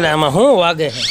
એટલે આમાં શું વાગે છે?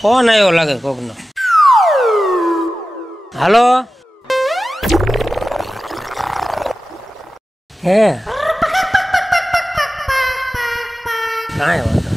ફોન આવ્યો લાગે કોકનો? હાલો? હે? કાંઈ વાંધો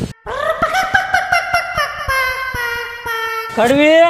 કડવી?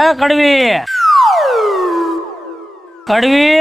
એ કડવી? કડવી?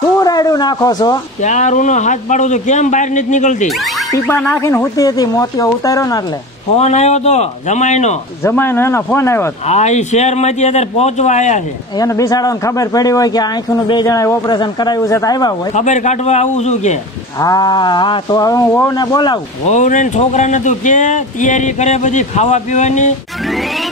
શું રાડ્યું નાખો છો? ત્યારું હાથ પાડું તો કેમ બહાર નથી નીકળતી? ટીપા નાખીને હુતી હતી મોતીઓ ઉતાર્યો ને એટલે. ફોન આવ્યો તો જમાઈનો. જમાઈનો એનો ફોન આવ્યો હા એ શહેરમાંથી અત્યારે પહોંચવા આવ્યા છે. એને બિસાડવાની ખબર પડી હોય કે આંખનું બે જણા ઓપરેશન કરાવ્યું છે તો આવ્યા હોય. ખબર કાઢવા આવું છું કે. હા હા તો હવે હું વહુને બોલાવું. વહુ ને છોકરાને તું કે તૈયારી કરે બધી ખાવા પીવાની.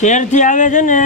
શહેરથી આવે છે ને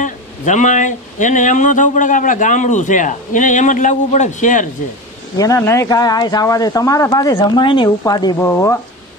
જમાય એને એમ ન થવું પડે કે આપડે ગામડું છે આ. એને એમ જ લાગવું પડે કે શહેર છે. એને નહીં કાંઈ આઈસ આવવા દે. તમારા પાસે જમાઈની ઉપાધિ બહુ હો.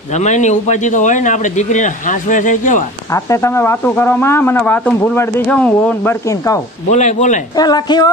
જમાઈની ઉપાધિ તો હોય ને આપણે દીકરીને હાંસવે છે કેવા? આપણે તમે વાતું કરો માં મને વાતું ભૂલવાડી દેશો હું ઓન બરકીન કહું. બોલાય બોલાય. એ લખી હો.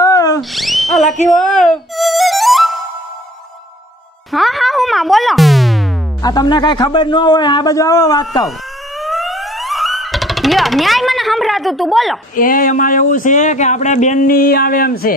આ લખી હો. હા હા હું માં બોલો. આ તમને કઈ ખબર ન હોય આ બાજુ આવો વાત કહું લ્યો ન્યાય મને સંભળાતું તું બોલો. એ એમાં એવું છે કે આપણે બેનની આવે એમ છે.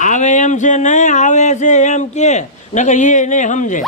આવે એમ છે નહીં આવે છે એમ કે નકર એ નહીં સમજે.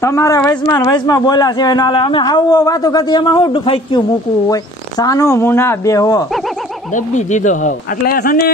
તમારા વયસમાં ને બોલા છે નાલે અમે આવું વાતો કરતી એમાં શું ફેંક્યું મૂકવું હોય. સાનો મુના બેહો દબી દીધો હાવ. એટલે છે ને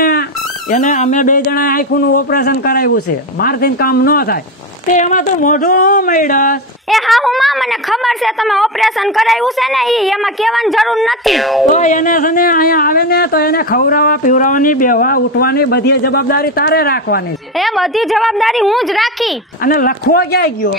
એને અમે બે જણા નું ઓપરેશન કરાવ્યું છે. મારથી કામ ન થાય. તે એમાં તો મોઢો મૈડસ એ હા હું માં મને ખબર છે તમે ઓપરેશન કરાવ્યું છે ને ઈ એમાં કહેવાની જરૂર નથી. તો એને છે ને અહીંયા આવે ને તો એને ખવડાવવા પીવડાવવાની બેવા ઉઠવાની બધી જવાબદારી તારે રાખવાની છે. એ બધી જવાબદારી હું જ રાખી. અને લખવો ક્યાં ગયો?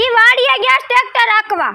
ઈ વાડીએ ગેસ ટ્રેક્ટર રાખવા.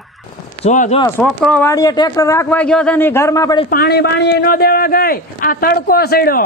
જો જો છોકરો વાડીએ ટ્રેક્ટર રાખવા ગયો છે ને ઘરમાં પડી પાણી બાણી ન દેવા ગઈ. આ તડકો સડ્યો.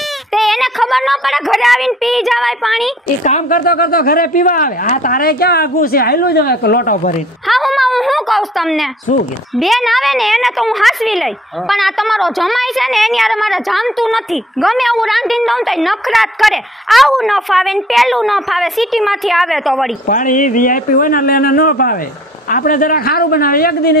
તે એને ખબર ન પડે ઘરે આવીને પી જવાય પાણી. એ કામ કરતો કરતો ઘરે પીવા આવે. આ તારે ક્યાં આગું છે? આયલું જ હવે લોટો ભરી હા હું માં હું શું કહું તમને? શું કે? બેન આવે ને એને તો હું હાસવી લઈ. પણ આ તમારો જમાઈ છે ને એની આરે મારે જામતું નથી. ગમે એવું રાંધીને દઉં તો નખરાત કરે. આવું ન ફાવે ને પેલું ન ફાવે સિટીમાંથી આવે તો વળી. પણ એ વીઆઈપી હોય ને એટલે એને ન ફાવે. આપણે જરા ખારું બનાવે એક દિન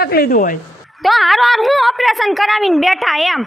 તકલીફ હોય. તો હારો હાર હું ઓપરેશન કરાવીને બેઠા એમ?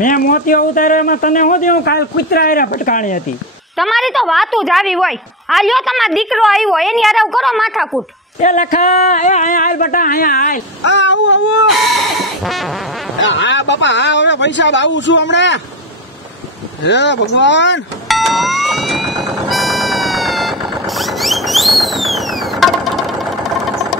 મેં મોતીઓ ઉતાર્યો એમાં તને હું થયું? કાલ કૂતરા હારે ભટકાણી હતી. તમારી તો વાતો જ આવી હોય. આ લ્યો તમારો દીકરો આવ્યો એની હારે કરો માથાકૂટ. એ લખા એ અહીંયા આયલ બટા અહીંયા આયલ આ આવું આવું. હા બાપા હા હવે ભાઈ સાહેબ આવું છું હમણાં. હે ભગવાન.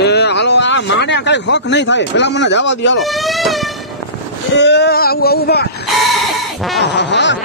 એ હાલો. આ માને કઈ હક નહીં થાય. પેલા મને જવા દે હાલો. એ આવું આવું બા.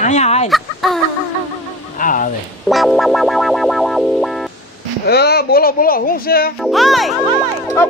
અહીંયા આ આવે એ બોલો બોલો શું છે?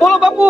બોલો બાપુ.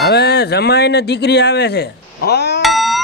હવે જમાઈ ને દીકરી આવે છે. હા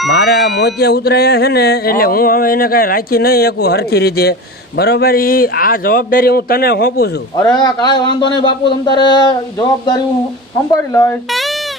મારે મોતિયા ઉતરાયા છે ને એટલે હું. હવે એને કઈ રાખી નહીં એકું હરખી રીતે. બરોબર ઈ આ જવાબદારી હું તને સોંપું છું. અરે કાંઈ વાંધો નહીં બાપુ તમ તારે જવાબદારી હું સંભાળી લઈશ.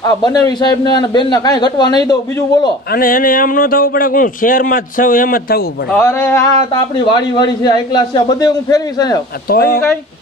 આ બંને સાહેબ ને અને બેન ને કાંઈ ઘટવા નહીં દઉં. બીજું બોલો. અને એને એમ ન થવું પડે કે હું શહેરમાં જ છું એમ જ થવું પડે. અરે આ તો આપણી વાડી વાડી છે ક્લાસ છે બધે હું ફેરવી છે તો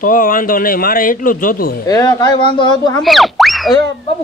તો વાંધો નહીં મારે એટલું જ જોતું છે. એ કાંઈ વાંધો હતું સાંભળ. એ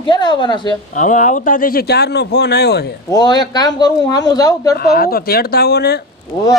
ક્યારે આવવાના છે? હવે આવતા ચાર નો ફોન આવ્યો છે? ઓ એક કામ કરું હું સામું જાઉં તેડતો હું તો તેડતા આવો ને. ઓ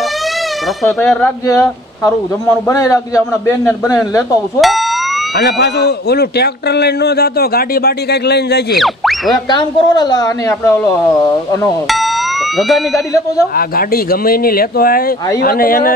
રસોઈ તૈયાર રાખજે. સારું જમવાનું બનાવી રાખજે. હમણાં બેન ને બનાવીને લેતો આવું છું અને પાછું ઓલું ટ્રેક્ટર લઈને નો જાતો ગાડી બાડી કંઈક લઈને જાય છે. એક કામ કરો ને અને આની આપણે ઓલો અનો રગાની ગાડી લેતો જાઉં. આ ગાડી ગમે એની લેતો આય અને એને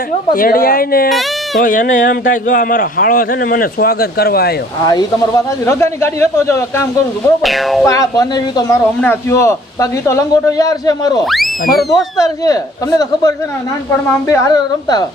આય ને. તો એને એમ થાય જો અમારો હાળો છે ને મને સ્વાગત કરવા આવ્યો હા એ તમારી વાત સાચી. રગાની ગાડી રહેતો જાવ કામ કરું છું બરોબર? આ બનેવી તો મારો હમણાં થયો. બાકી તો લંગોટો યાર છે મારો. મારો દોસ્તાર છે. તમને તો ખબર છે ને નાનપણમાં આમ બે હારે રમતા.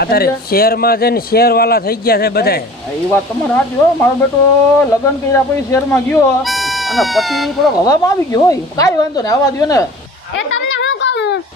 અત્યારે શહેરમાં છે ને શહેર વાળા થઈ ગયા છે બધા એ વાત તમારે સાચી હો. મારો બેટો લગ્ન કર્યા પછી શહેરમાં ગયો. અને પછી થોડોક હવામાં આવી ગયો હોય. કાંઈ વાંધો ને આવા દો ને. એ કહું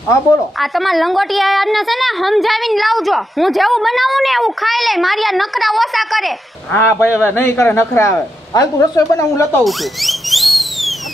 હા બોલો. આ તમારા લંગોટિયા ને છે ને સમજાવીને લાવજો. હું જેવું બનાવું ને એવું ખાઈ લે મારી આ નખરા ઓછા કરે. હા ભાઈ હવે નહીં કરે નખરા આવે. હાલ તું રસોઈ બના હું લેતો આવું છું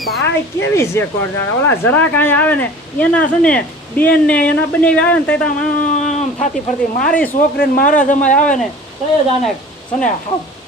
બાય કેવી છે કોરડા ઓલા જરાક અહીંયા આવે ને એના છે ને બેન ને એના બને આવે ને તો આમ ફાતી ફરતી. મારી છોકરીને મારા જમાય આવે ને તો જ આને છે ને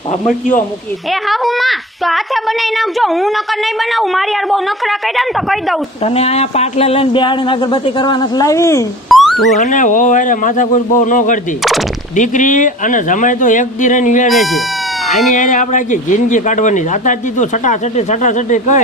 ભામટીઓ મૂકી એ હા હું માં તો હાથે બનાવી નાખજો. હું નકર નહીં બનાવું મારી યાર બહુ નખરા કર્યા ને તો કહી દઉં તને અહીંયા પાટલા લઈને બિહાડી અગરબત્તી કરવા નથી લાવી? તું હને હો વારે માથા કોઈ બહુ ન કરતી. દીકરી અને જમાય તો એક દી રહીને વેરે છે. એની હારે આપણે આખી જિંદગી કાઢવાની અત્યારથી તું છટા છટી છટા છટી કહે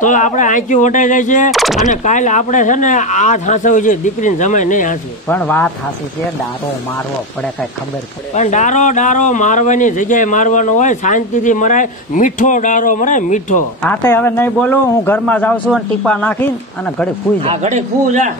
તો આપણે આંચી ઓટાઈ જાય છે અને કાલે આપણે છે ને આ હાંસવું છે દીકરીને જમાય નહીં હાંસવું. પણ વાત હાસી છે દારો મારવો પડે કઈ ખબર પડે. પણ ડારો ડારો મારવાની જગ્યાએ મારવાનો હોય શાંતિથી મરાય. મીઠો ડારો મરાય મીઠો. હા તે હવે નહીં બોલું હું ઘરમાં જાઉં છું અને ટીપા નાખીને અને ઘડી ફૂઈ જાઉં. ઘડી ફૂ જા.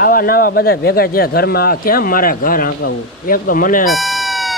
આવા નવા બધા ભેગા છે ઘરમાં. કેમ મારા ઘર હાંકવું એક તો મને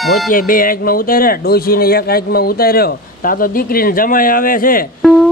મોતીએ બે આંખમાં ઉતાર્યા ડોશીને એક આંખમાં ઉતાર્યો. તા તો દીકરીને જમાય આવે છે.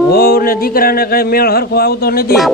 વહુ ને દીકરાને કઈ મેળ હરખો આવતો નથી.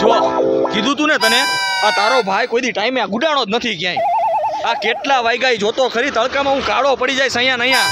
જો કીધું તું ને તને આ તારો ભાઈ કોઈ દી ટાઈમે આ ગુડાણો જ નથી ક્યાંય. આ કેટલા વાગ્યા જોતો ખરી તડકામાં હું કાળો પડી જાય અહીંયા ને અહીંયા.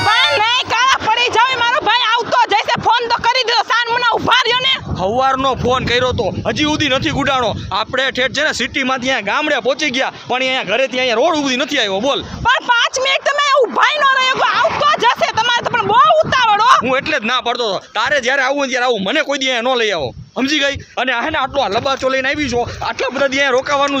પણ નહીં કાળા પડી જાય મારો ભાઈ આવતો જઈશે ફોન તો કરી દીધો સાન મુના ઊભા રહ્યો ને. સવારનો ફોન કર્યો તો હજી સુધી નથી ગુડાણો. આપણે ઠેઠ છે ને સિટીમાંથી અહીંયા ગામડે પહોંચી ગયા પણ અહીંયા અહીંયા ઘરેથી અહીંયા રોડ સુધી નથી આવ્યો. બોલ. પણ પાંચ મિનિટ તમે ઉભાઈ ન રહ્યો આવતો જશે તમારે તો પણ બહુ ઉતાવળો હું. એટલે જ ના પડતો હતો. તારે જ્યારે આવું ત્યારે આવું. મને કોઈ દી અહીંયા ન લઈ આવો. સમજી ગઈ? અને આ ને આટલો લબાચો લઈને આવી છો. આટલા બધા દી અહીંયા રોકાવાનું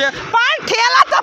છે. પણ ઠેલા તો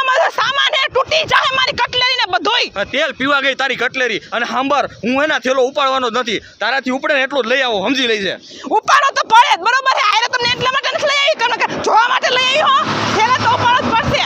આમાં સામાન તૂટી જાય મારી કટલેરી ને બધુંય તેલ પીવા ગઈ તારી કટલેરી અને સાંભર હું એના થેલો ઉપાડવાનો જ નથી. તારાથી ઉપડે ને એટલું જ લઈ આવો સમજી લઈ છે ઉપાડો તો પડે જ બરોબર છે? આયરે તમને એટલા માટે નથી લઈ આવી? તમને કે જોવા માટે લઈ આવી હો. થેલો તો ઉપાડો જ પડશે.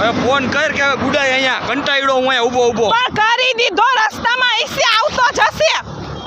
હવે ફોન કર કે ગુડાય અહીંયા કંટાળ્યો હું અહીંયા ઊભો ઊભો. પણ કરી દીધો રસ્તામાં એસી આવતો જશે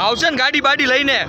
આવશે ને ગાડી બાડી લઈને.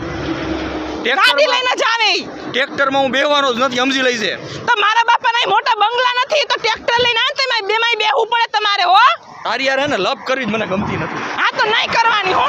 ગાડી લઈને જ આવે. ટ્રેક્ટરમાં હું બેહવાનો જ નથી સમજી લઈ છે. તો મારા બાપાના ના મોટા બંગલા નથી તો ટ્રેક્ટર લઈને આવે તો એમાં બેમાંય બેહવું પડે તમારે હો. તારી યાર હે ને લપ કરવી જ મને ગમતી નથી. આ તો નહીં કરવાની હો.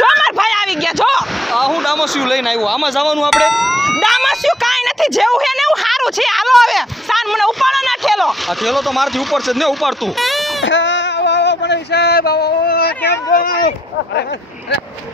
જો માર ભાઈ આવી ગયા જો. આ હું ડામસ્યુ લઈને આવ્યો આમાં જવાનું આપણે? ડામસ્યુ કાંઈ નથી જેવું હે ને એવું સારું છે હાલો હવે. સાન મને ઉપાડો ના ઠેલો. આ ઠેલો તો મારથી ઉપર છે જ ને ઉપાડતું સાહેબ કેમ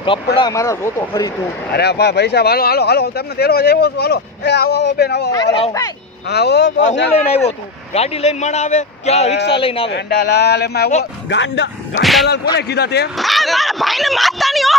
કપડા મારા રોતો ફરી તું. અરે ભાઈ ભાઈ સાહેબ હાલો હાલો હાલો તમને તેડવા આવ્યો છું હાલો. એ આવો આવો બેન આવો આવો આવો. ભાઈ. આવો આ બસ હું લઈને આવ્યો તું? ગાડી લઈને માણા આવે કે આ રિક્ષા લઈને આવે? ગાંડાલાલ એમાં આવો. ગાંડા ગાંડાલાલ કોને કીધા તે? મારા ભાઈને મારતા નહીં હો.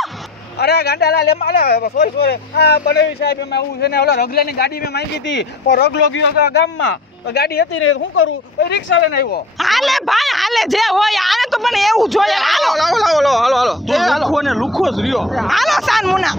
અરે ગાંડાલાલ એમાં અરે સોરી સોરી આ બનેવી સાહેબ એમાં આવું છે ને ઓલા રગલાની ગાડી મેં માંગી હતી. પણ રગલો ગયો તો ગામમાં. તો ગાડી હતી ને શું કરું? પછી રિક્ષા લઈને આવ્યો. હાલે ભાઈ હાલે જે હોય આને તો પણ એવું જોઈએ હાલો લાવો લાવો લાવો હાલો હાલો તું લુખો ને લુખો જ રહ્યો. હાલો સાન મુના.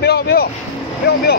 બેહો બેહો બેહો બેહો.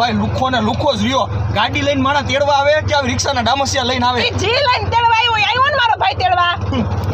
ભાઈ લુખો ને લુખો જ રહ્યો. ગાડી લઈને માણા તેડવા આવે કે આવી રિક્ષાના ડામસિયા લઈને આવે. જે લઈને તેડવા આવ્યો આવ્યો ને મારો ભાઈ તેડવા.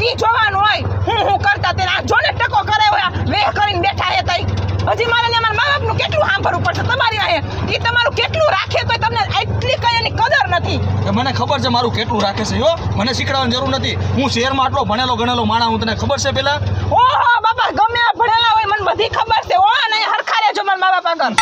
ઈ જોવાનું હોય હું હું કરતા તે આ જોને ટકો કરે હોય વેહ કરીને બેઠા હે તઈ. હજી મારે ને મારા મા બાપનું કેટલું સાંભળવું પડશે તમારી આહે ઈ તમારું કેટલું રાખે તો તમને એટલી કઈ એની કદર નથી. કે મને ખબર છે મારું કેટલું રાખે છે યો મને શીખડાવવાની જરૂર નથી. હું શહેરમાં આટલો ભણેલો ગણેલો માણા હું તને ખબર છે પેલા? ઓહો બાપા ગમે એવા ભણેલા હોય મને બધી ખબર છે. ઓ અને હરખા રહેજો મારા મા બાપ આગળ.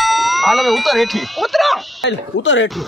હાલ હવે ઉતર હેઠી. ઉતરો. ઉતર હેઠી.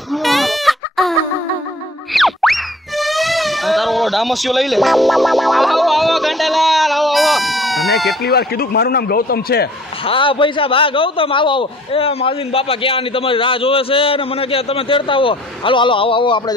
તારો ઓલો ડામસિયો લઈ લે. આવો આવો ગાંડાલાલ આવો આવો. તને કેટલી વાર કીધું કે મારું નામ ગૌતમ છે. હા ભાઈ સાહેબ હા ગૌતમ આવો આવો. એ માજીન બાપા ક્યાં ની તમારી રાહ જોવે છે અને મને કે તમે તેડતા આવો. હાલો હાલો આવો આવો આપણે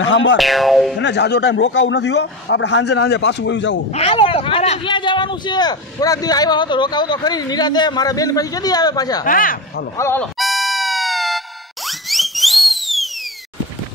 રામબર તને જાજો ટાઈમ રોકાવું નથી હો. આપણે હાંજે હાંજે પાછું વયું જવું. હાલો તો ખરા. ક્યાં જવાનું છે? થોડાક દી આવ્યા હો તો રોકાવું તો ખરી. નિરાતે મારા બેન પછી કેદી આવે પાછા? હા. હાલો હાલો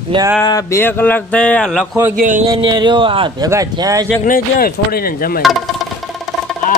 એટલે બે કલાક થઈ આ લખો ગયો અહીંયા ને રહ્યો. આ ભેગા થયા છે કે નહીં થયા છોડીને જમાઈ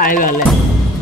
આવ્યા લે.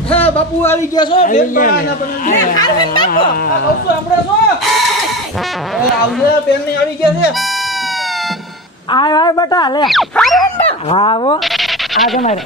હા બાપુ આવી ગયા છો બેન. પણ આ, આ, આ, આ. આવશો હમણાં છો. આવજો બેન ને આવી ગયા છે. આય આય બટા લે. હા વો આ તમારે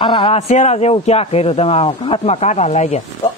અરે આ શેરા જેવું ક્યાં કર્યું તમે? હાથમાં કાંટા લાગ્યા.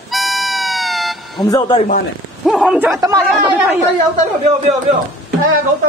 સમજાવ તારી માને. હું સમજાવ? તમારે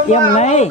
એમ નહીં.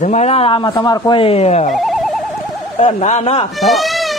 જમાડા આમાં તમારે કોઈ ના ના.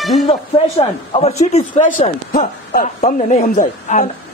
This is the fashion our seat is fashion તમને નહીં સમજાય.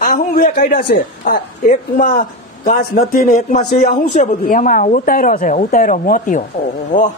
આ શું વે કાયદા છે? આ એકમાં કાચ નથી ને એકમાં છે આ શું છે બધું? એમાં ઉતાર્યો છે ઉતાર્યો મોતિયો ઓહો.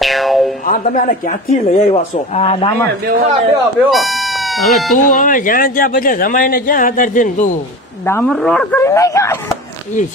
આ તમે આને ક્યાંથી લઈ આવ્યા છો? આ દામા હા, બેહો બેહો. હવે તું હવે જ્યાં ત્યાં બધે જમાઈને ક્યાં આધાર છે તું? ડામર રોડ કરી નાખ્યો. એ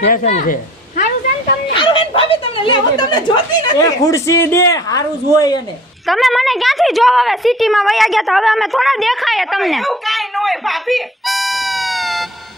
ફેશન છે. છે ને તમને? સારું હે ભાભી તમને લે હું તમને જોતી એ ખુરશી દે સારું જ હોય એને. તમે મને ક્યાંથી જો હવે સિટીમાં વયા ગયા તો હવે અમે થોડા દેખાય તમને. કાઈ કાંઈ ન હોય ભાભી.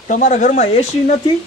તમારા ઘરમાં એસી નથી?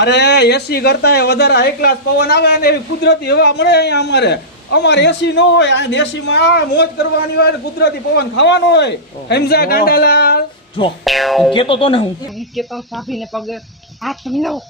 અરે એસી કરતા વધારે હાઈ ક્લાસ પવન આવે ને એવી કુદરતી હવા મળે અહીંયા અમારે. અમારે એસી નો હોય આ દેશીમાં મોજ કરવાની હોય ને કુદરતી પવન ખાવાનો હોય. હેમઝા ગાંડાલાલ. જો હું કેતો તો ને હું. કેતો ભાભીને પગે. હાથ મિલાવો.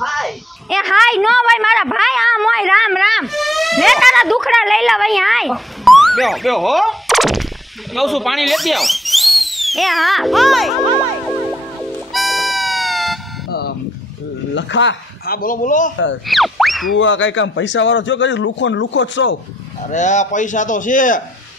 એ હાય નો ભાઈ મારા ભાઈ આમ મોય રામ રામ. લે તારા દુખડા લઈ લે ભાઈ હાય. બેહો બેહો હો. કહું છું પાણી લેતી આવ. એ હા. લખા. હા બોલો બોલો. તું આ કઈ કામ પૈસા વાળો જો કરી લુખો ને લુખો જ છો? અરે પૈસા તો છે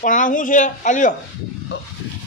પણ આ શું છે? આ લ્યો.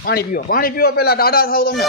પાણી પીઓ પાણી પીઓ પેલા ટાટા થાવ તમે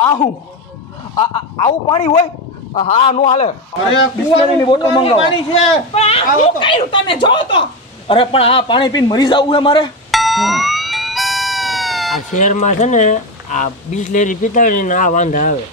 આ હું? આ- આ- આવું પાણી હોય? હા નો હાલે. બિસ્લેરીની બોટલ મંગાવો. પાણી છે. આવો તો. શું કર્યું તમે? જો તો. અરે પણ આ પાણી પીને મરી જાવું હે મારે? આ શહેરમાં છે ને આ બિસ્લેરી પીતા ને આ વાંધા આવે.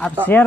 આ શેર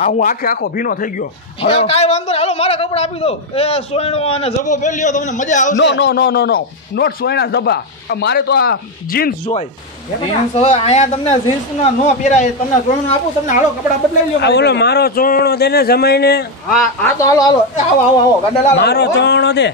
આ હું આખે આખો ભીનો થઈ ગયો. હવે કાંઈ વાંધો નહીં. હાલો મારા કપડા આપી દો. એ સોયણો અને જબો પહેર્યો લ્યો તમને મજા આવશે. નો નો નો નો નો નોટ સોયણા દબા મારે તો આ જીન્સ જોઈ જીન્સ હવે અહીંયા તમને જીન્સ ના નો પહેરાય તમને ચોણો આપું તમને હાલો કપડા બદલાઈ લ્યો આ ઓલો મારો ચોણો દે ને જમાઈને. હા આ તો હાલો હાલો. આવો આવો આવો ગાંડાલાલ આવો, મારો ચોણો દે.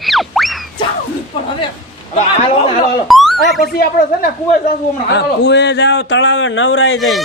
પણ હવે. હવે હાલો હાલો હાલો એ પછી આપણે છે ને કુવે જાશું હમણાં. હાલો, આ હાલો. કુએ જાવ તળાવે નવરાય જાય.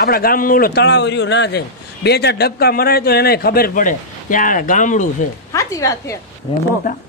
આપણા ગામનું ઓલું તળાવ રહ્યું ના જાય. બે ચાર ડબકા મરાય તો એને ખબર પડે કે આ ગામડું છે. સાચી વાત છે.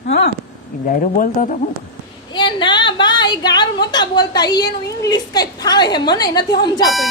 હા. ગાયરો બોલતો હતો હું એ ના બા એ ગારું નહોતા બોલતા. ઈ એનું ઇંગ્લિશ કઈ ફાવે છે મને નથી સમજાતું.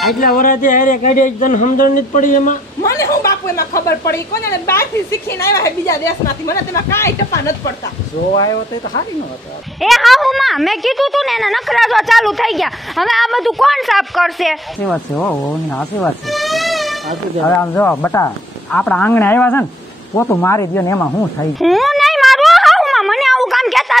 આટલા વરાથી હારે કાઢી તને સમજણ નથી પડી એમાં? મને હું બાપુ એમાં ખબર પડી? કોને બહારથી શીખીને આવ્યા હે બીજા દેશમાંથી. મને તેમાં કાંઈ ટપા નથી પડતા. જો આવ્યો તો સારી નો હતો. એ હાહુ માં મેં કીધું તું ને એના નખરા જો ચાલુ થઈ ગયા. હવે આ બધું કોણ સાફ કરશે? આશીર્વાદ છે હો વહુની આશીર્વાદ છે. હવે આમ જો બટા આપણા આંગણે આવ્યા છે ને પોતું મારી દો ને એમાં શું થઈ હું નહીં મારું હાહુ મને આવું કામ કહેતા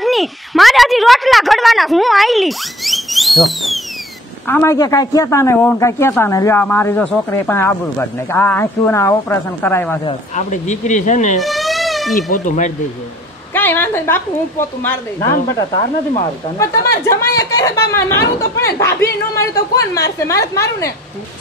જ નહીં. મારે હજી રોટલા ઘડવાના હું આઈલી જો આમાં કે કાંઈ કહેતા નહીં વહુ કાંઈ કહેતા નહીં લ્યો આ મારી જો છોકરી પણ આબરૂ કાઢ નાખી. આ આંખ્યું ઓપરેશન કરાવ્યા છે. આપણી દીકરી છે ને એ પોતું મારી દે છે. કાંઈ વાંધો નહીં બાપુ હું પોતું માર દઈશ. ના બેટા તાર નથી મારું તને પણ તમારા જમાઈએ કહે બા મારું તો પણ ભાભી ન મારું તો કોણ મારશે? મારે મારું ને.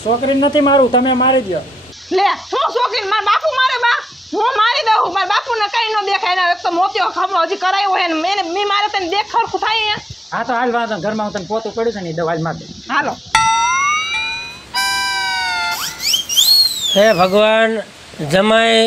છોકરી નથી મારું તમે મારી દો લે હું છોકરી માર બાપુ મારે બા? હું મારી દઉં મારા બાપુને કઈ ન દેખાય ને એક તો મોતિયો ખામો હજી કરાયો હોય ને મેં મેં મારે તને દેખ ખરખું થાય અહીંયા. હા તો હાલ વાંધો ઘરમાં હું તને પોતું પડ્યું છે ને દવા માટે હાલો. હે ભગવાન જમાઈ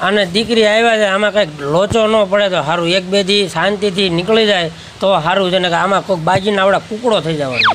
અને દીકરી આવ્યા છે આમાં કંઈક લોચો ન પડે તો સારું એક બે દી શાંતિથી નીકળી જાય તો સારું છે ને કે આમાં કોઈક બાજીના આવડા કુકડો થઈ જવાનો.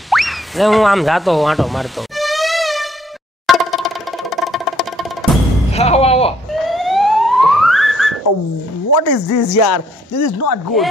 એટલે હું આમ જાતો વાંટો મારતો. આવો આવો વોટ ઇઝ ધીસ યાર ધીસ ઇઝ નોટ ગુડ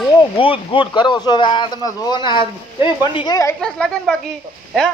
હું ગુડ ગુડ કરો છો હવે આ તમે જોવો ને આ એવી બંડી કેવી ક્લાસ લાગે ને બાકી? હે?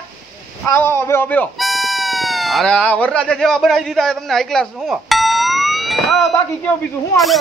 આવો આવો બેહો બેહો. અરે આ વરરાજા જેવા બનાવી દીધા તમને હાઈ ક્લાસ હું. હા બાકી કેવું બીજું? શું હાલે?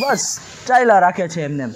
બસ ચાલ્યા રાખે છે એમને એમ.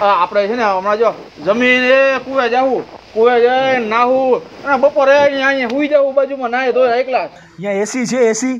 આપણે છે ને હમણાં જો જમીન એ કુવે જાવું કુવે જાય નાહવું અને બપોરે અહીંયા અહીંયા સુઈ જવું બાજુમાં નાહી ધોઈ એકલા. અહીંયા એસી છે એસી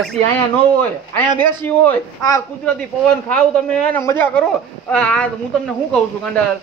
એસી અહીંયા ન હોય અહીંયા બેસી હોય. આ કુદરતી પવન ખાવ તમે અને મજા કરો. આ હું તમને શું કહું છું ગાંડા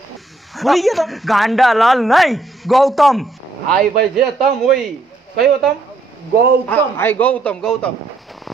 ભૂલી ગયા ગાંડાલાલ નહીં ગૌતમ. હા ભાઈ જે તમ હોય કયો તમ? ગૌતમ. હા ગૌતમ ગૌતમ.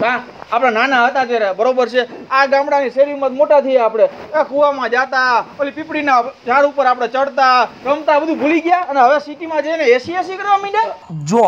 હા આપણે નાના હતા ત્યારે બરોબર છે? આ ગામડાની શેરીમાં મોટા થયા આપણે. આ કુવામાં જાતા ઓલી પીપળીના ઝાડ ઉપર આપણે ચડતા રમતા બધું ભૂલી ગયા અને હવે સિટીમાં જઈને એસી એસી કરવા માંડ્યા? જો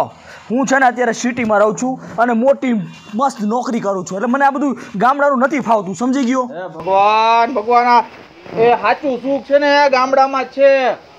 હું છે ને અત્યારે સિટીમાં રહું છું અને મોટી મસ્ત નોકરી કરું છું. એટલે મને આ બધું ગામડાનું નથી ફાવતું સમજી ગયો? ભગવાન ભગવાન એ સાચું સુખ છે ને ગામડામાં છે.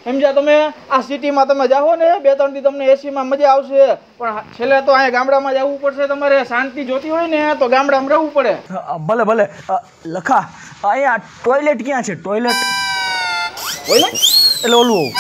સમજ્યા તમે આ સિટીમાં તમે જાઓ ને બે ત્રણથી તમને એસીમાં મજા આવશે. પણ છેલ્લે તો અહીંયા ગામડામાં જ આવવું પડશે તમારે શાંતિ જોતી હોય ને તો ગામડામાં રહેવું પડે. ભલે ભલે. લખા અહીંયા ટોયલેટ ક્યાં છે? ટોયલેટ? એટલે ઓલું.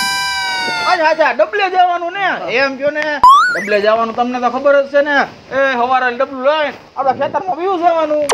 અચ્છા અચ્છા ડબલે જવાનું ને. એમ કયો ને ડબલે જવાનું તમને તો ખબર જ છે ને. એ હવારે ડબલું લઈને આપણા ખેતરમાં પીવું જવાનું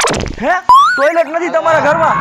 હે? ટોયલેટ નથી તમારા ઘરમાં?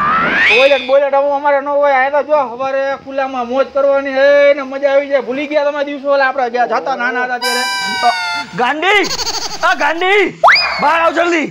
ટોયલેટ બોયલેટ આવું અમારે ન હોય. આ તો જો સવારે ખુલ્લામાં મોજ કરવાની હે ને મજા આવી જાય. ભૂલી ગયા તમે દિવસો ઓલા આપણે જ્યાં જતા નાના હતા ત્યારે. ગાંધી! ગાંડી આ ગાંડી બહાર આવ જલ્દી.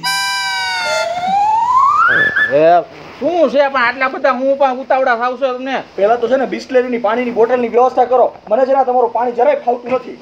એ શું છે? પણ આટલા બધા હું પણ ઉતાવળા થાવશો તમને. પહેલા તો છે ને બિસ્લેરીની પાણીની બોટલની વ્યવસ્થા કરો. મને છે ને તમારું પાણી જરાય ફાવતું નથી.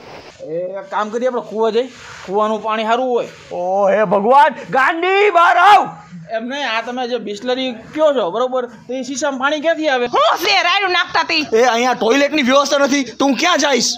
એ એક કામ કરીએ આપણે કૂવા જઈ. કૂવાનું પાણી સારું હોય. ઓ હે ભગવાન ગાંડી બહાર આવ. એમ નહીં આ તમે જે બિસ્લરી કયો છો બરોબર? તો એ શીશામાં પાણી ક્યાંથી આવે? હું છે રાયડું નાખતા તી. એ અહીંયા ટોયલેટની વ્યવસ્થા નથી. તો હું ક્યાં જઈશ?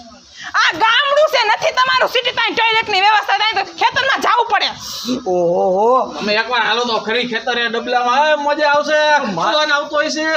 આ ગામડું છે નથી તમારું સિટી ત્યાં ટોયલેટની વ્યવસ્થા થાય તો ખેતરમાં જવું પડે. ઓહો. અમે એકવાર હાલો તો ખરી ખેતરે ડબલામાં એ મજા આવશે. કૂવાનો આવતો હોય છે?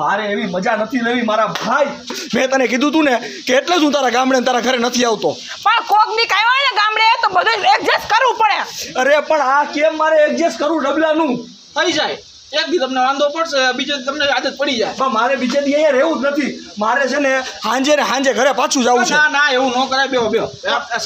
મારે એવી મજા નથી લેવી મારા ભાઈ. મેં તને કીધું તું ને કે એટલે જ હું તારા ગામડે ને તારા ઘરે નથી આવતો. પણ કોક બી કાય હોય ને ગામડે તો બધું એડજસ્ટ કરવું પડે. અરે પણ આ કેમ મારે એડજસ્ટ કરવું ડબલાનું? થઈ જાય. એક દી તમને વાંધો પડશે બીજે તમને આદત પડી જાય. પણ મારે બીજે દી અહીંયા રહેવું જ નથી. મારે છે ને હાંજે ને હાંજે ઘરે પાછું જવું છે. ના ના એવું ન કરાય બેહો બેહો.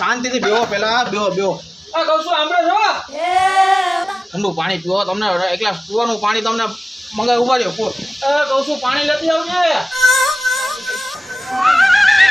શાંતિથી બેહો પેલા બેહો બેહો. ઠંડુ પાણી પીવો તમને એકલા પીવાનું પાણી તમને મંગાવી ઊભા રહ્યો કહું છું પાણી લેતી આવજે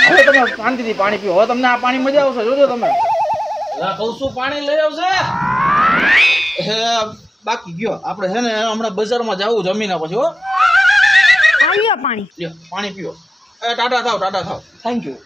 હવે તમે શાંતિથી પાણી પીવો હવે તમને આ પાણી મજા આવશે જોજો તમે. કહું છું પાણી લઈ આવશે હે બાકી ગયો. આપણે છે ને હમણાં બજારમાં જવું જમીને પછી હો. આવ્યો પાણી. લ્યો પાણી પીઓ. એ ટાટા થાવ ટાટા થાવ. થેન્ક યુ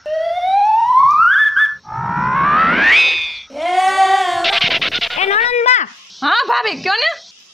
એ નણંદબા. હા ભાભી કયો ને?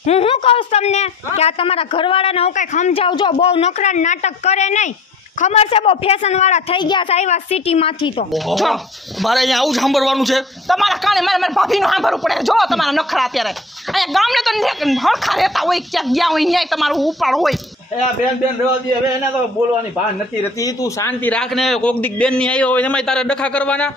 હું શું કહું છું તમને? કે આ તમારા ઘરવાળાને હું કઈ સમજાવજો. બહુ નકરા નાટક કરે નહીં. ખબર છે બહુ ફેશન વાળા થઈ ગયા છે આવ્યા સિટી માંથી તો. ઓહો, મારે અહીંયા આવું જ સાંભળવાનું છે. તમારા કારણે મારે મારા ભાભીનું સાંભળવું પડે. જો તમારા નખરા અત્યારે. અહીંયા ગામડે તો ને- હરખા રહેતા હોય ક્યાંક ગયા હોય ન્યાય તમારું ઉપાડ હોય. એ બેન બેન રહેવા દે. હવે એને તો બોલવાની ભાન નથી રહેતી. તું શાંતિ રાખને. કોક દીક બેનની આવ્યો હોય એમાં તારે ડખા કરવાના.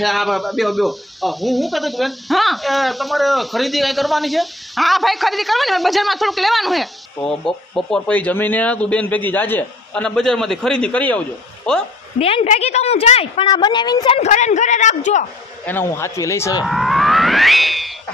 હે બા- બા- હું હું કહેતો હતો બેન? હા. તમારે ખરીદી કઈ કરવાની છે? હા ભાઈ ખરીદી કરવાની બજારમાં થોડુંક લેવાનું છે તો બપોર પછી જમીને તું બેન ભેગી જાજે અને બજારમાંથી ખરીદી કરી આવજો. હો? બેન ભેગી તો હું જાય પણ આ બંને વિન્સન ઘરે ને ઘરે રાખજો. એને હું હાચવી લઈશ હવે.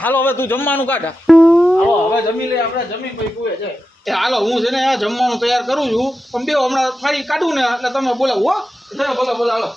હાલો હવે તું જમવાનું કાઢ. હાલો હવે જમી લે આપણે જમી પછી કુએ છે. એ હાલો હું છે ને જમવાનું તૈયાર કરું છું પણ બે હમણાં થાળી કાઢું ને એટલે તમે બોલાવો હો. ચલો બોલો બોલો હાલો.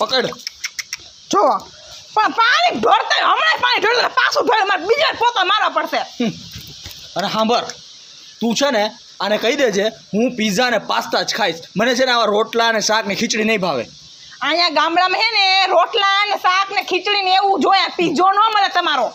પકડ. જો પણ પાણી ઢોળતા હમણાં પાણી ઢોળતા પાછું ઢોળે મારે બીજા પોતા મારા પડશે. અને સાંભળ તું છે ને આને કહી દેજે હું પીઝા ને પાસ્તા જ ખાઈશ. મને છે ને આવા રોટલા અને શાક ને ખીચડી નહીં ભાવે. અહીંયા ગામડામાં હે ને રોટલા ને શાક ને ખીચડી ને એવું જોયા પીઝો ન મળે તમારો.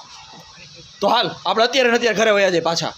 તો હાલ આપણે અત્યારે અત્યારે ઘરે વયા જાય પાછા.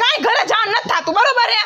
કાંઈ ઘરે જવાનું નથી થતું બરોબર હે?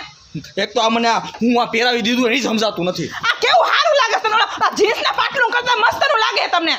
એક તો આ મને હું આ પહેરાવી દીધું એ સમજાતું નથી. આ કેવું સારું લાગે છે આ જીન્સના પાટલું કરતા મસ્તનું લાગે તમને.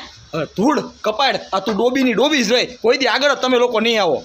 ધૂળ કપાડ આ તું ડોબીની ડોબી જ રહી. કોઈ દી આગળ તમે લોકો નહીં આવો.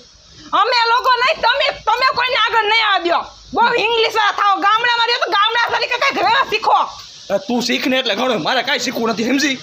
અમે લોકો નહીં તમે તમે કોઈને આગળ નહીં આવ્યો દ્યો બહુ ઇંગ્લિશ થાવ ગામડામાં રહ્યો તો ગામડા તરીકે કંઈક રહેવા શીખો તું શીખ ને એટલે ઘણું મારે કાંઈ શીખવું નથી સમજી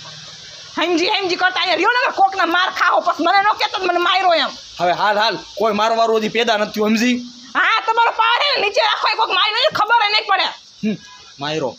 હેમજી હેમજી કરતા અહીંયા રહ્યો ને કોકના માર ખાઓ પછી મને ન કહેતો મને માર્યો એમ હવે હાલ હાલ કોઈ મારવારું હજી પેદા નથી હેમજી સમજી હા તમારો પાડે ને નીચે રાખો એ કોક માર્યો ખબર નહીં પડે હમ, માયરો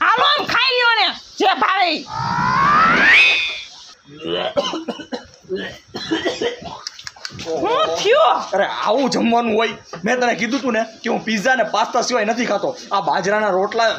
હાલો આમ ખાઈ લ્યો ને જે ભાઈ. હું થયું? અરે આવું જમવાનું હોય. મેં તને કીધું તું ને કે હું પીઝા ને પાસ્તા સિવાય નથી ખાતો. આ બાજરાના રોટલા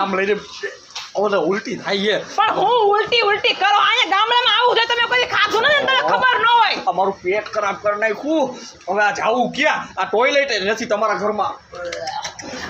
આમ લઈને ઓલે ઉલટી થાય છે. પણ હું ઉલટી ઉલટી કરો. અહીંયા ગામડામાં આવું છે તમે કોઈ ખાધું નથી ને તમને ખબર ન હોય. આ પેટ ખરાબ કરી નાખ્યું. હવે આ જાવું ક્યાં? આ ટોયલેટ નથી તમારા ઘરમાં.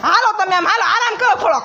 હાલો તમે આમ હાલો આરામ કરો થોડોક.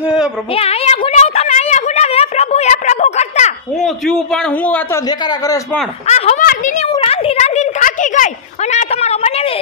હે પ્રભુ. એ અહીંયા ગુડાવ તમે અહીંયા ગુડાવ હે પ્રભુ હે પ્રભુ કરતા. હું થયું પણ હું આ તો દેકારા કરે પણ. આ હવાર દીની હું રાંધી રાંધીને થાકી ગઈ. અને આ તમારો બનાવી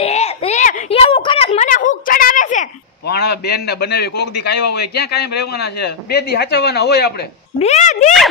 એ એ એવું કરે મને હુક ચડાવે છે. પણ હવે બેન ને બનાવી કોક દી કાયવા હોય ક્યાં કાયમ રહેવાના છે? બે દી હાચવવાના હોય આપણે. બે દી?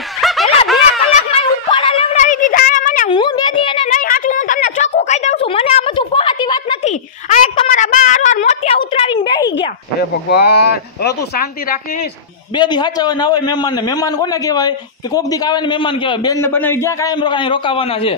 એલા બે કલાકમાં ઉપાડા લેવડાવી દીધા અને મને હું બે દી એને નહીં હાચું હું તમને ચોખ્ખું કહી દઉં છું મને આ બધું પોહાતી વાત નથી નથી આ એક તમારા બા હારવાર મોતિયા ઉતરાવીને બેહી ગયા. હે ભગવાન હવે તું શાંતિ રાખીશ. બે દી હાચા ના હોય મહેમાન ને મહેમાન કોને કહેવાય? કે કોક દી આવે ને મહેમાન કહેવાય. બેન ને બનાવી ક્યાં કાયમ રોકાય? રોકાવાના છે.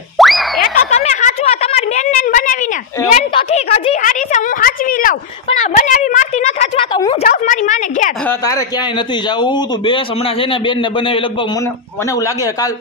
એ તો તમે હાચવા તમારી બેન ને બનાવીને. બેન તો ઠીક હજી હારી છે હું હાચવી લઉં. પણ આ બનાવી મારતી નથી હાચવા તો હું જાઉં મારી માને ઘેર? હા, તારે ક્યાંય નથી જાવું. તું બેસ હમણાં છે ને બેન ને બનાવી લગભગ મને મને એવું લાગે કાલ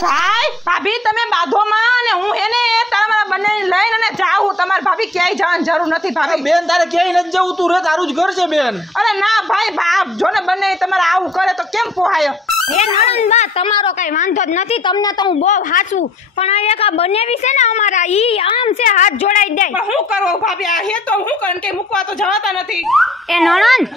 ભાઈ ભાભી તમે બાધોમાં અને હું એને તમારા બંને લઈને અને જાઉં. તમારે ભાભી ક્યાંય જવાની જરૂર નથી ભાભી. બેન તારે ક્યાંય નથી જવું? તું રે તારું જ ઘર છે બેન. અરે ના ભાઈ બાપ જો ને બંને તમારે આવું કરે તો કેમ પોહાય? એ નણંદબા તમારો કઈ વાંધો જ નથી. તમને તો હું બહુ હાચું. પણ આ એક આ બનાવી છે ને અમારા ઈ આમ છે હાથ જોડાઈ દે. પણ હું કરવું ભાભી આ હે તો હું કરું? કે મૂકવા તો જવાતા નથી. એ નણંદ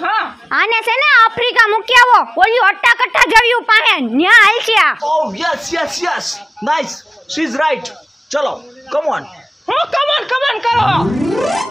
હા. આને છે ને આફ્રિકા મૂકી આવો. ઓલી અટ્ટા કટ્ટા જવ્યું પાહે ન્યા હાલ છે આ. Yes yes yes nice she is right ચલો કમ ઓન હું કમન કમન કરો!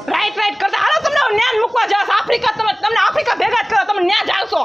રાઈટ રાઈટ કરતા હાલો તમને ન્યાન મૂકવા જાવ. આફ્રિકા તમે તમને આફ્રિકા ભેગા જ કરો તમે ન્યા જાવશો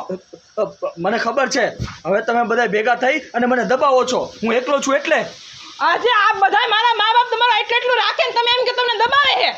મને ખબર છે. હવે તમે બધા ભેગા થઈ અને મને દબાવો છો. હું એકલો છું એટલે. આજે આ બધા મારા મા બાપ તમારા એટલું એટલું રાખે ને તમે એમ કે તમને દબાવે છે.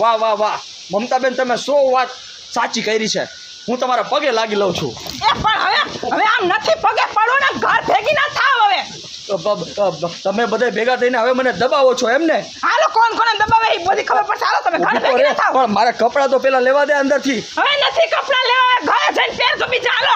વાહ વાહ વાહ. મમતાબેન તમે સો વાત સાચી કરી છે. હું તમારા પગે લાગી લઉં છું. એ પણ હવે હવે આમ નથી પગે પડો ને ઘર ભેગી ના થાવ હવે. તમે બધા ભેગા થઈને હવે મને દબાવો છો એમ ને હાલો કોણ કોણ દબાવે? એ બધી ખબર પડશે. હાલો તમે ઘર ભેગા થાવ પણ મારા કપડાં તો પેલા લેવા દે અંદરથી. હવે નથી કપડા લેવા ઘરે જઈને પહેરજો બીજા હાલો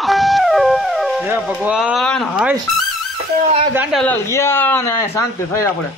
હે ભગવાન હાય. આ ગાંડાલાલ ગયા ને આ શાંતિ થઈ આપણે.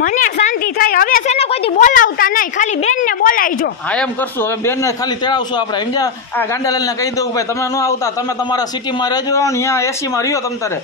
મને શાંતિ થઈ. હવે છે ને કોઈ દી બોલાવતા નહીં. ખાલી બેન ને બોલાવજો. હા એમ કરશું. હવે બેન ને ખાલી તેડાવશું આપણે. સમજ્યા? આ ગાંડાલાલ ને કહી દઉં ભાઈ તમે ન આવતા. તમે તમારા સિટીમાં રહેજો ને અહીંયા એસીમાં રહ્યો તમ તારે.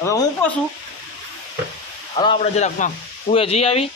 હવે હું કહું હાલો આપણે જરાકમાં કુએ જઈ આવી.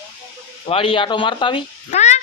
વાડી આટો મારતા આવી. કા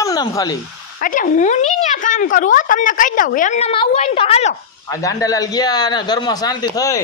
એમ નામ ખાલી. એટલે હું ની ન્યા કામ કરું હો? તમને કહી દઉં. એમને આવું હોય ને તો હાલો. આ દાંડેલાલ ગયા અને ઘરમાં શાંતિ થઈ.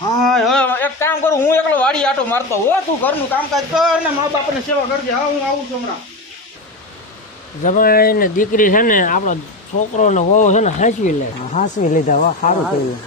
હા હવે એક કામ કરું હું એકલો વાડી આટો મારતો હો તું ઘરનું કામકાજ કર ને મા બાપને સેવા કરજે. હા હું આવું છું હમણાં. જમાઈ ને દીકરી છે ને આપણો છોકરો ને વહુ છે ને હાંસવી લે. હાંસવી લીધા વાહ સારું કર્યું.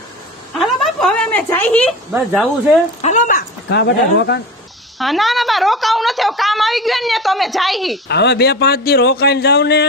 હાલો બાપુ હવે અમે જઈ બસ જવું છે? હાલો બા. કા બેટા રોકાણ? હા ના ના બા રોકાવું નથી કામ આવી ગયું ને તો અમે જઈ હવે બે પાંચ દી રોકાઈને જાવ ને.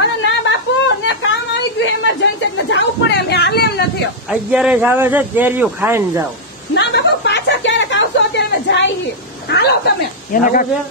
અને ના બાપુ ને કામ આવી ગયું એમરજન્સી એટલે જવું પડે અમે હાલે એમ નથી. અત્યારે જ આવે છે કેરીયું ખાઈને જાવ ના બાપુ પાછા ક્યારેક આવશો અત્યારે અમે જઈ હાલો તમે. એને કાંઈક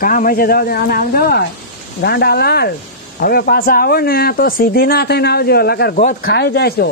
કામ હશે જવા દે અને આમ ગાંડા લાલ હવે પાછા આવો ને તો સીધી ના થઈને આવજો લગર ગોત ખાઈ જાય છો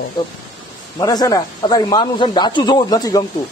મને છે ને અત્યારે માનું છે ને ડાચું જોવું જ નથી ગમતું.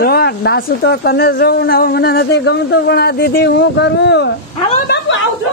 જો દાસુ તો તને જોઉં ને હવે મને નથી ગમતું પણ આ દીદી હું કરું? હાલો બાપુ આવજો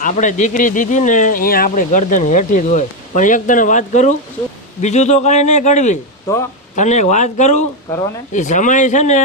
આપણે દીકરી દીધી ને અહીંયા આપણે ગરદન હેઠી જ હોય. પણ એક તને વાત કરું? બીજું તો કાંઈ નહીં કરવી તો? તને એક વાત કરું? કરો ને. એ જમાય છે ને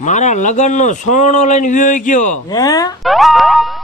મારા લગ્નનો સોનો લઈને વ્યો ગયો. હે?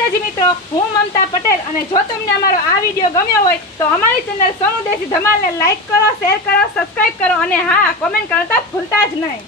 માતાજી મિત્રો હું મમતા પટેલ અને જો તમને અમારો આ વીડિયો ગમ્યો હોય તો અમારી ચેનલ સોનુ દેશી ધમાલને લાઈક કરો શેર કરો સબસ્ક્રાઇબ કરો અને હા કોમેન્ટ કરતા ભૂલતા જ નહીં.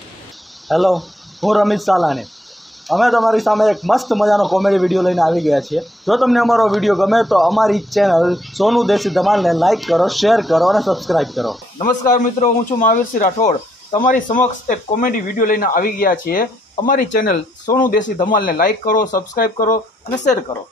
હેલો હું રમીશ સાલાને અમે તમારી સામે એક મસ્ત મજાનો કોમેડી વીડિયો લઈને આવી ગયા છીએ. જો તમને અમારો વીડિયો ગમે તો અમારી ચેનલ સોનુ દેશી ધમાલને લાઈક કરો શેર કરો અને સબસ્ક્રાઇબ કરો. નમસ્કાર મિત્રો હું છું મહાવીરસિંહ રાઠોડ. તમારી સમક્ષ એક કોમેડી વીડિયો લઈને આવી ગયા છીએ. અમારી ચેનલ સોનુ દેશી ધમાલને લાઈક કરો સબસ્ક્રાઇબ કરો અને શેર કરો.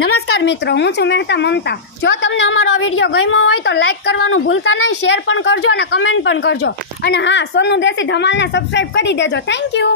નમસ્કાર મિત્રો હું છું મહેતા મમતા. જો તમને અમારો વીડિયો ગમ્યો હોય તો લાઈક કરવાનું ભૂલતા નહીં શેર પણ કરજો અને કમેન્ટ પણ કરજો. અને હા સોનુ દેશી ધમાલને સબસ્ક્રાઇબ કરી દેજો. થેન્ક યુ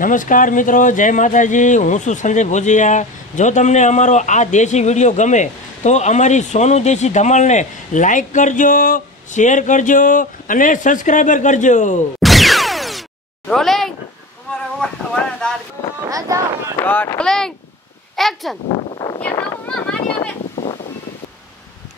નમસ્કાર મિત્રો જય માતાજી. હું છું સંજય ભોજિયા. જો તમને અમારો આ દેશી વીડિયો ગમે તો અમારી સોનું દેશી ધમાલને લાઈક કરજો શેર કરજો અને સબસ્ક્રાઈબર કરજો. રોલિંગ રોલિંગ એક્શન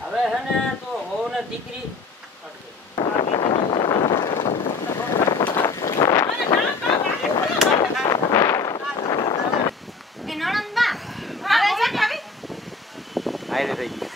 હવે હે ને તો હોવ ને દીકરી. આઈ રે છે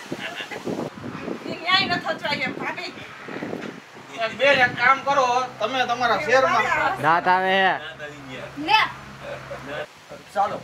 ને ન્યાય ન થતો એમ ભાભી એક બેન એક કામ કરો તમે તમારા શહેરમાં દાંત આવે ને. ચાલો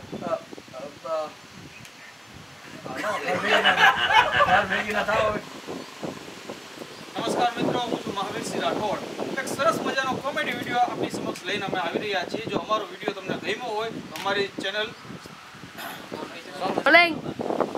નમસ્કાર મિત્રો હું છું મહાવીરસિંહ રાઠોડ. એક સરસ મજાનો કોમેડી વીડિયો આપની સમક્ષ લઈને અમે આવી રહ્યા છીએ. જો અમારો વીડિયો તમને ગમ્યો હોય તો અમારી ચેનલ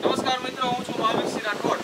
નમસ્કાર મિત્રો હું છું મહાવીરસિંહ રાઠોડ.